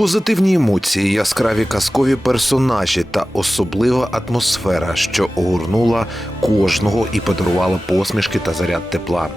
Позитивні емоції, яскраві казкові персонажі та особлива атмосфера, що огорнула кожного і подарувала посмішки та заряд тепла.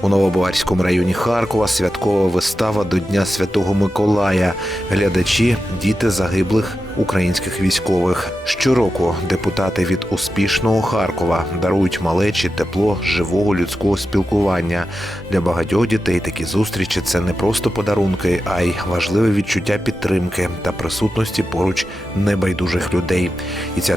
У Новобаварському районі Харкова святкова вистава до Дня Святого Миколая. Глядачі діти загиблих українських військових. Щороку депутати від успішного Харкова дарують малечі тепло живого людського спілкування. Для багатьох дітей такі зустрічі це не просто подарунки, а й важливе відчуття підтримки та присутності поруч небайдужих людей. І ця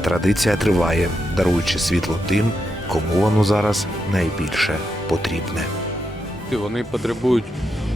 традиція триває, даруючи світло тим, кому воно зараз найбільше потрібне. Вони потребують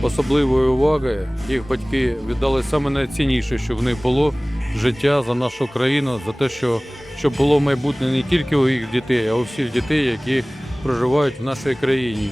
особливої уваги. Їх батьки віддали саме найцінніше, що в них було життя за нашу країну, за те, що щоб було майбутнє не тільки у їх дітей, а у всіх дітей, які проживають в нашій країні.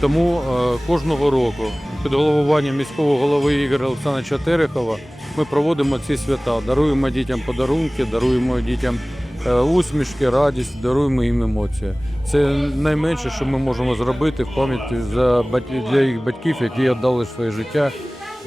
Тому е, кожного року під головуванням міського голови Ігоря Олександровича Терехова ми проводимо ці свята, даруємо дітям подарунки, даруємо дітям е, усмішки, радість, даруємо їм емоції. Це найменше, що ми можемо зробити в пам'яті за для їх батьків, які віддали своє життя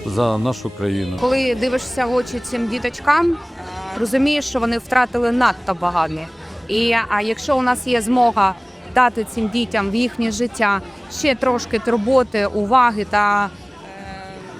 за нашу країну. Коли дивишся в очі цим діточкам, розумієш, що вони втратили надто багато. І а якщо у нас є змога дати цим дітям в їхнє життя ще трошки турботи, уваги та е,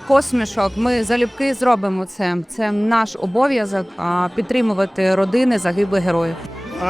посмішок, ми залюбки зробимо це. Це наш обов'язок підтримувати родини загиблих героїв.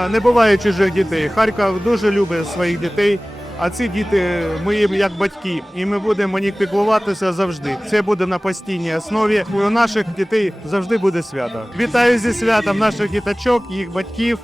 Не буває чужих дітей. Харків дуже любить своїх дітей. А ці діти ми їм як батьки, і ми будемо них піклуватися завжди. Це буде на постійній основі. У наших дітей завжди буде свято. Вітаю зі святом наших діточок, їх батьків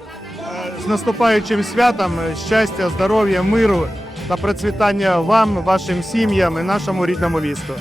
з наступаючим святом, щастя, здоров'я, миру та процвітання вам, вашим сім'ям і нашому рідному місту.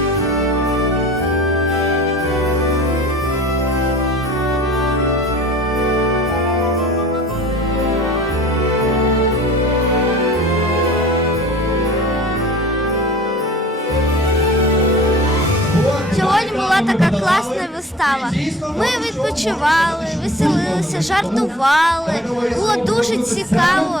Була така класна вистава. Ми відпочивали, веселилися, жартували. Було дуже цікаво,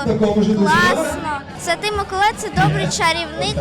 класно. Святий Миколай це добрий чарівник.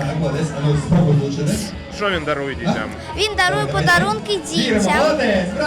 Що він дарує дітям? Він дарує подарунки дітям.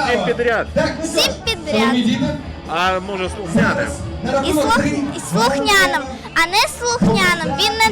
Всім підряд. Всім підряд. А може слухняним? І, слух... і слухняним, а не слухняним він не.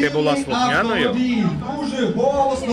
Ти була слухняною?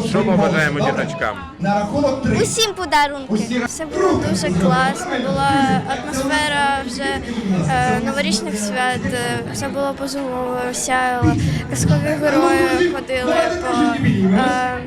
Що ми бажаємо діточкам? Усім подарунки. Все було дуже класно. Була атмосфера вже е, новорічних свят. е, Все було позумово, сяяло. Казкові герої ходили по е,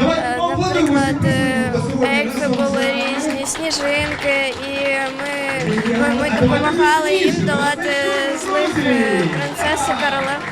е, наприклад, е, ельфи були різні, сніжинки, і ми, ми, ми допомагали їм долати злих е, принцес і королев.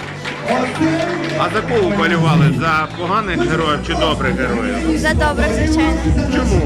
А за кого вболівали? За поганих героїв чи добрих героїв? За добрих, звичайно. Чому?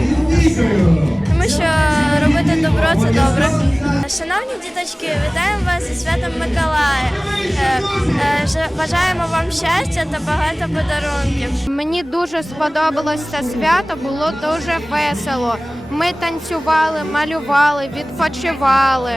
Тому що робити добро це добре. Шановні діточки, вітаємо вас зі святом Миколая. Е, е, Бажаємо вам щастя та багато подарунків. Мені дуже сподобалось це свято, було дуже весело. Ми танцювали, малювали, відпочивали.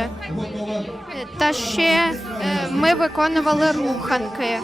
Та ще е, ми виконували руханки.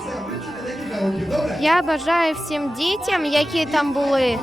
Я бажаю всім дітям, які там були,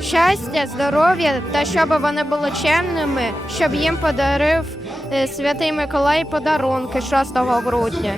щастя, здоров'я та щоб вони були чемними, щоб їм подарив е, Святий Миколай подарунки 6 грудня.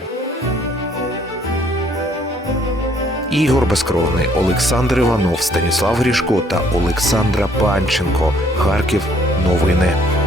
Ігор Безкровний, Олександр Іванов, Станіслав Грішко та Олександра Панченко. Харків. Новини.